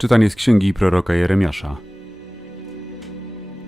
Czytanie z księgi proroka Jeremiasza.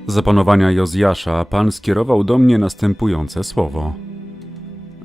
Za panowania Jozjasza Pan skierował do mnie następujące słowo.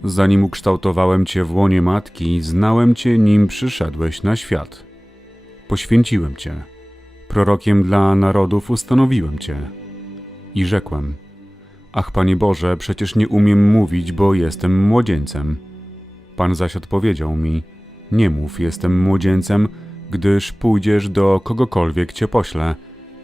Zanim ukształtowałem Cię w łonie matki, znałem Cię, nim przyszedłeś na świat. Poświęciłem Cię. Prorokiem dla narodów ustanowiłem Cię. I rzekłem: Ach, Panie Boże, przecież nie umiem mówić, bo jestem młodzieńcem. Pan zaś odpowiedział mi: Nie mów, jestem młodzieńcem, gdyż pójdziesz do kogokolwiek cię poślę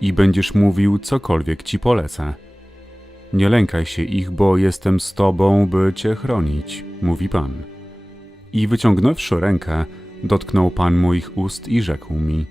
i będziesz mówił cokolwiek ci polecę. Nie lękaj się ich, bo jestem z tobą, by cię chronić, mówi Pan. I wyciągnąwszy rękę, dotknął Pan moich ust i rzekł mi: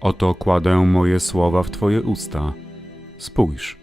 Oto kładę moje słowa w twoje usta. Spójrz,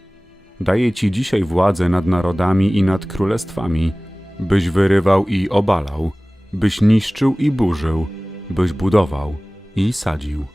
daję ci dzisiaj władzę nad narodami i nad królestwami, byś wyrywał i obalał, byś niszczył i burzył, byś budował i sadził.